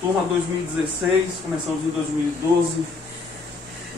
Turma 2016, começamos em 2012.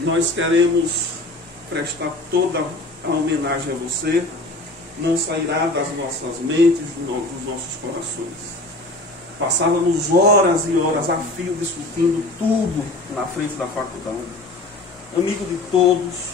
Nós queremos prestar toda a homenagem a você. Não sairá das nossas mentes, dos nossos corações. Passávamos horas e horas a fio discutindo tudo na frente da faculdade. Amigo de todos,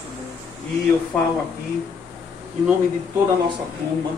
e eu falo aqui em nome de toda a nossa turma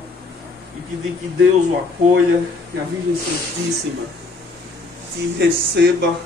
e pedir que Deus o acolha, que a Virgem Santíssima que receba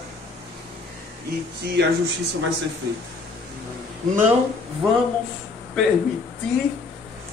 e que a justiça vai ser feita. Não vamos permitir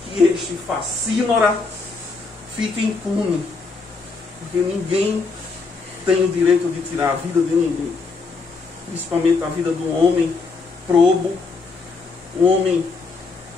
que este facínora fique impune, porque ninguém tem o direito de tirar a vida de ninguém, principalmente a vida do homem probo, o homem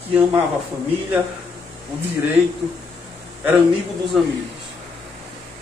que amava a família, o direito, era amigo dos amigos.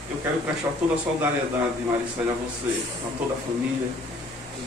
Eu quero prestar toda a solidariedade, Maricela, a você, a toda a família,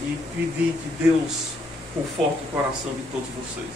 e pedir que Deus conforte o coração de todos vocês.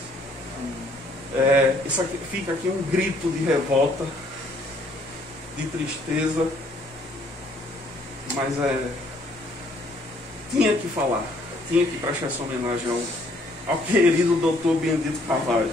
É, isso aqui, fica aqui um grito de revolta, de tristeza, mas é, tinha que falar, tinha que prestar essa homenagem ao, ao querido doutor Benedito Carvalho.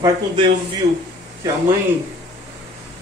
Vai com Deus, viu? Que a mãe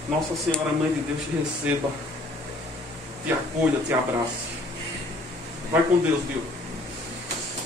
nossa Senhora Mãe de Deus te receba, te acolha, te abrace. Vai com Deus, viu?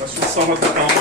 A sua salva de palmas.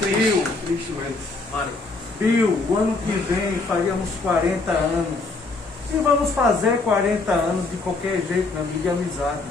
Bill, Mário. Bill, o ano que vem faríamos 40 anos. E vamos fazer 40 anos de qualquer jeito, meu amigo, de amizade.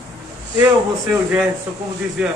Eu, você, o Gerson, como dizia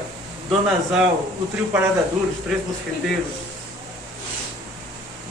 Dona Zal, o trio Parada Dura, os Três Mosqueteiros.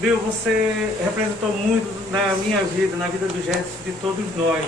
Bill, você representou muito na minha vida, na vida do Gerson, de todos nós.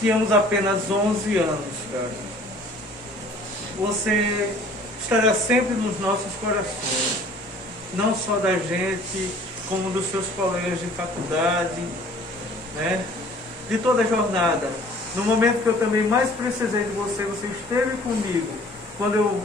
Tínhamos apenas 11 anos, cara. Você estará sempre nos nossos corações. Não só da gente, como dos seus colegas de faculdade, né? De toda a jornada. No momento que eu também mais precisei de você, você esteve comigo quando eu,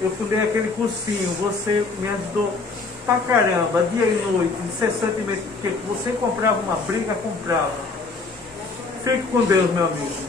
eu fundei aquele cursinho, você me ajudou pra caramba, dia e noite, incessantemente, porque você comprava uma briga, comprava. Fique com Deus, meu amigo.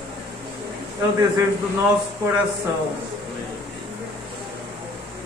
É o desejo do nosso coração.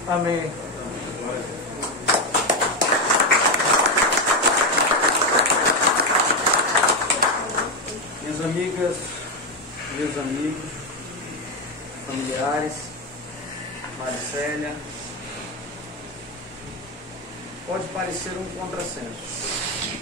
Amém. Minhas amigas, meus amigos, familiares, Maricélia. Pode parecer um contrassenso,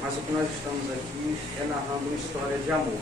mas o que nós estamos aqui é narrando uma história de amor.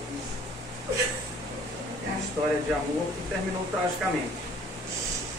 É uma história de amor que terminou tragicamente,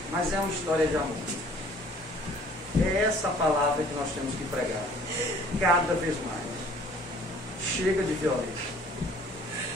mas é uma história de amor. É essa palavra que nós temos que pregar, cada vez mais. Chega de violência.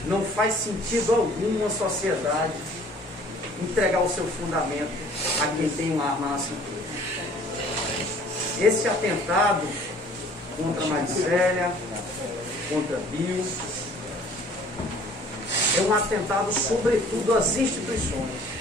Não faz sentido algum uma sociedade entregar o seu fundamento a quem tem uma arma na cintura. Esse atentado contra Maricélia, contra Bill, é um atentado sobretudo às instituições.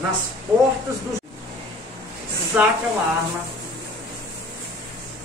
Nas portas dos sacam a arma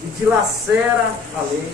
e dilacera a lei,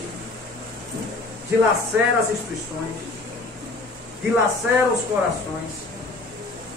dilacera as instituições, dilacera os corações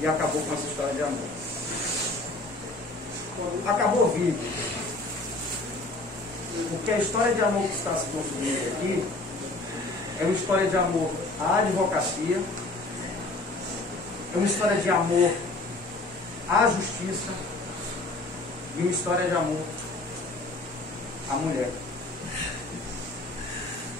e acabou com essa história de amor. Acabou vivo. Porque a história de amor que está se construindo aqui é uma história de amor à advocacia, é uma história de amor à justiça e uma história de amor à mulher.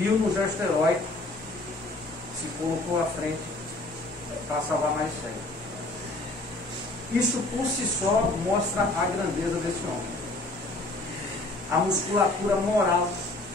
Bill, no gesto heróico, se colocou à frente para salvar mais sangue. Isso por si só mostra a grandeza desse homem. A musculatura moral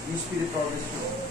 e espiritual desse homem.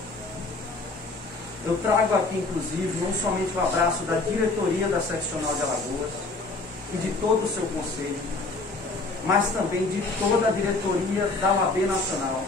Eu trago aqui, inclusive, não somente o abraço da diretoria da Seccional de Alagoas e de todo o seu conselho, mas também de toda a diretoria da UAB Nacional,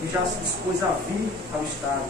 que já se dispôs a vir ao Estado,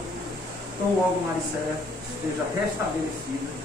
tão logo Maricé esteja restabelecida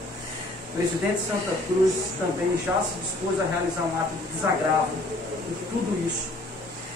o presidente Santa Cruz também já se dispôs a realizar um ato de desagravo por tudo isso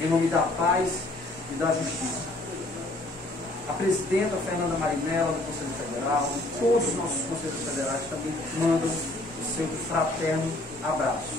em nome da paz e da justiça. A presidenta Fernanda Marinella, do Conselho Federal, e todos os nossos conselhos federais também mandam o seu fraterno abraço.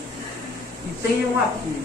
E tenham aqui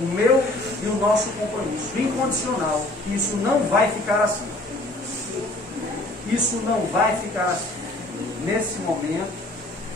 o meu e o nosso compromisso incondicional. Isso não vai ficar assim. Isso não vai ficar assim. Nesse momento,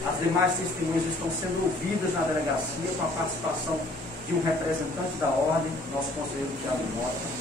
as demais testemunhas estão sendo ouvidas na delegacia com a participação de um representante da ordem, nosso conselheiro Thiago Mota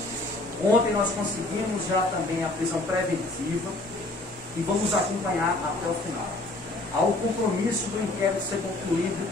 Ontem nós conseguimos já também a prisão preventiva e vamos acompanhar até o final. Há o compromisso do inquérito ser concluído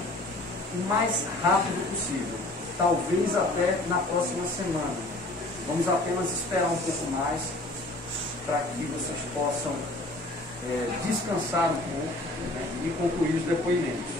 o mais rápido possível, talvez até na próxima semana. Vamos apenas esperar um pouco mais para que vocês possam é, descansar um pouco né, e concluir os depoimentos.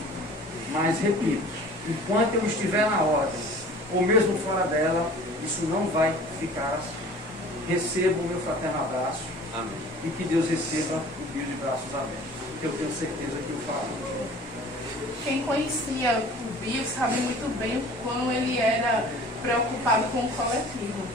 Mas, repito, enquanto eu estiver na ordem, ou mesmo fora dela, isso não vai ficar assim. Receba o meu fraterno abraço Amém. e que Deus receba o Rio de braços abertos. Eu tenho certeza que eu falo. Quem conhecia o Bio sabe muito bem o quão ele era preocupado com o coletivo.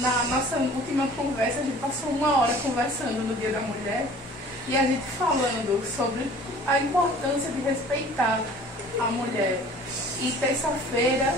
Na nossa última conversa, a gente passou uma hora conversando no Dia da Mulher e a gente falando sobre a importância de respeitar a mulher. E terça-feira,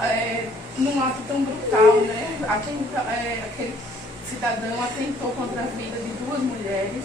é, num ato tão brutal, né? Aquele, é, aquele cidadão atentou contra a vida de duas mulheres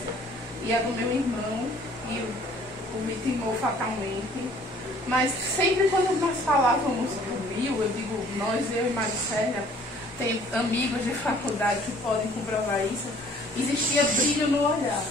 e a do meu irmão e o, o vitimou fatalmente. Mas sempre quando nós falávamos do Bill, eu digo nós, eu e Maricélia, tem amigos de faculdade que podem comprovar isso, existia brilho no olhar.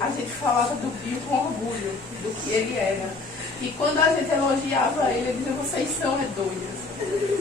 A gente falava do Bill com orgulho, do que ele era. E quando a gente elogiava ele, ele dizia, vocês são é doidas.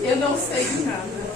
Eu não sei de nada.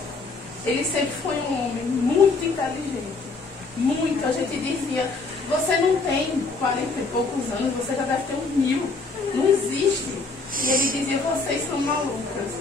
Ele sempre foi um homem muito inteligente. Muito. A gente dizia, você não tem 40 e poucos anos, você já deve ter uns mil. Não existe. E ele dizia, vocês são malucas.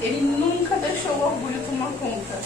Ele nunca deixou o orgulho tomar conta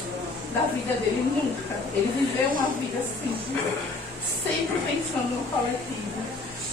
da vida dele, nunca. Ele viveu uma vida simples, sempre pensando no coletivo.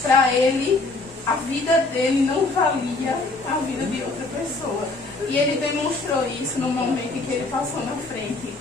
Para ele, a vida dele não valia a vida de outra pessoa. E ele demonstrou isso no momento em que ele passou na frente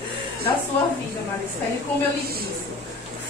da sua vida, Maricela. E como eu lhe disse,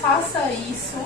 faça isso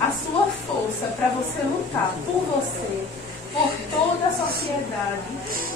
a sua força para você lutar por você, por toda a sociedade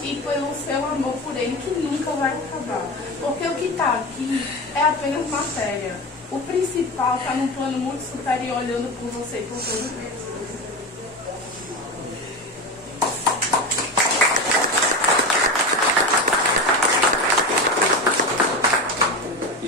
e pelo seu amor por ele, que nunca vai acabar. Porque o que está aqui é apenas matéria. O principal está num plano muito superior, olhando por você e por todos eles.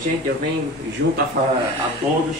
gente, eu venho junto a, a todos,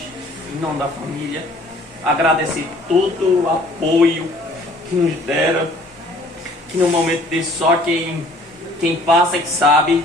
em nome da família, agradecer todo o apoio que nos deram, que no momento desse só quem, quem passa é que sabe,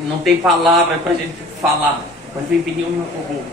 não tem palavra para a gente falar, mas vem pedir o meu, o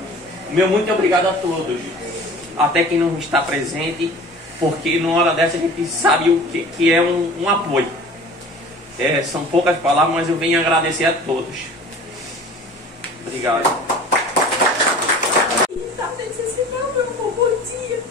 meu muito obrigado a todos, até quem não está presente, porque numa hora dessa a gente sabe o que, que é um, um apoio. É, são poucas palavras, mas eu venho agradecer a todos. Obrigado. Tá necessitando, meu amor, bom dia.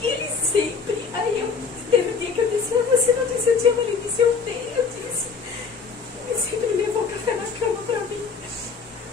E ele sempre, aí eu, teve um dia que eu disse, ah, você não disse, eu te amo, ele disse, eu tenho, eu disse. Ele sempre levou café na cama pra mim.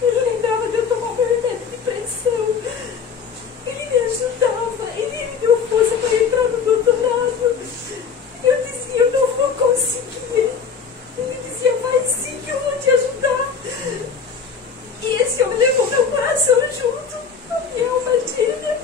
Ele lembrava de eu tomar meu remédio de pressão. Ele me ajudava, ele me deu força para entrar no doutorado. Eu dizia, eu não vou conseguir. Ele dizia, vai sim que eu vou te ajudar. E esse homem levou meu coração junto, a minha alma gêmea.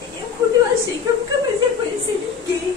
E eu, quando eu achei que eu nunca mais ia conhecer ninguém,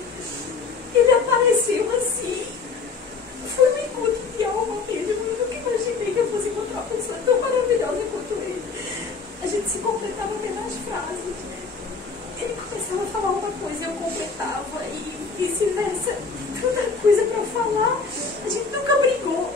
ele apareceu assim. Foi um encontro de alma mesmo. Eu nunca imaginei que eu fosse encontrar uma pessoa tão maravilhosa quanto ele. A gente se completava pelas frases. Ele começava a falar uma coisa, eu completava, e vice-versa. Tanta coisa para falar. A gente nunca brigou.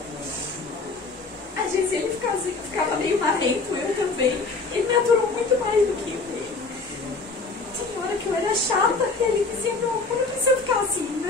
Às vezes ele ficava, ficava meio marrento, eu também. Ele me aturou muito mais do que eu. Tinha hora que eu era chata, e ele dizia, não, não precisa ficar assim, não,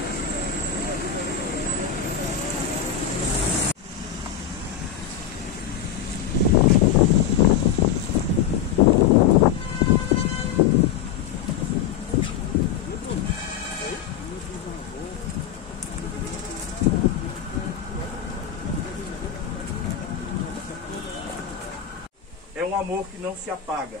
amor que não se apaga.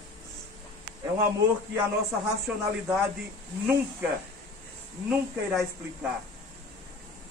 É um amor que a nossa racionalidade nunca, nunca irá explicar.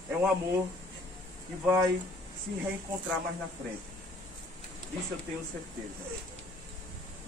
É um amor que vai se reencontrar mais na frente. Isso eu tenho certeza.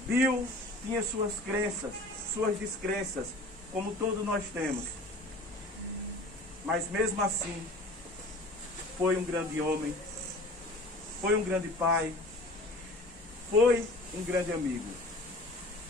Bill tinha suas crenças, suas descrenças, como todos nós temos. Mas mesmo assim, foi um grande homem, foi um grande pai, foi um grande amigo.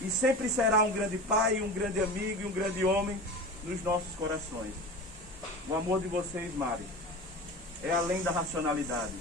E sempre será um grande pai, um grande amigo e um grande homem nos nossos corações. O amor de vocês, Mari, é além da racionalidade.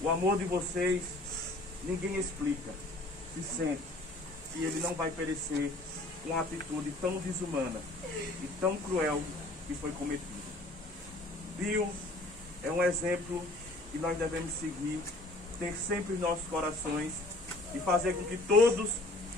O amor de vocês, ninguém explica. Se sente que ele não vai perecer com uma atitude tão desumana e tão cruel que foi cometida. Bill é um exemplo que nós devemos seguir, ter sempre em nossos corações e fazer com que todos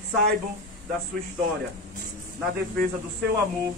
saibam da sua história, na defesa do seu amor,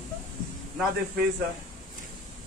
na defesa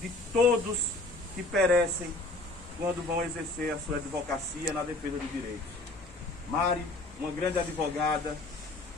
de todos que perecem quando vão exercer a sua advocacia na defesa dos direitos. Mari, uma grande advogada,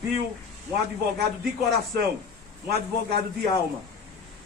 Bill, um advogado de coração, um advogado de alma,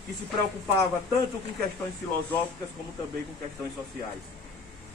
que se preocupava tanto com questões filosóficas como também com questões sociais.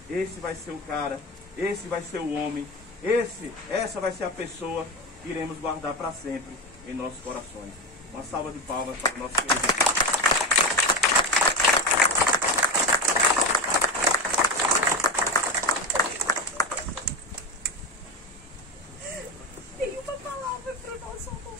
Esse vai ser o cara, esse vai ser o homem, esse, essa vai ser a pessoa que iremos guardar para sempre em nossos corações. Uma salva de palmas para o nosso querido. Tem uma palavra para o nosso amor.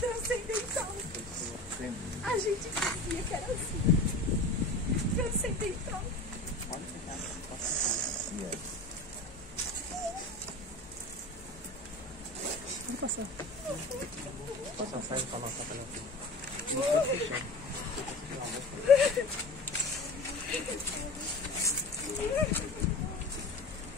Transcendental. A gente dizia que era assim. Transcendental. Pasa. Pasa, sa'yo pa makakalasin.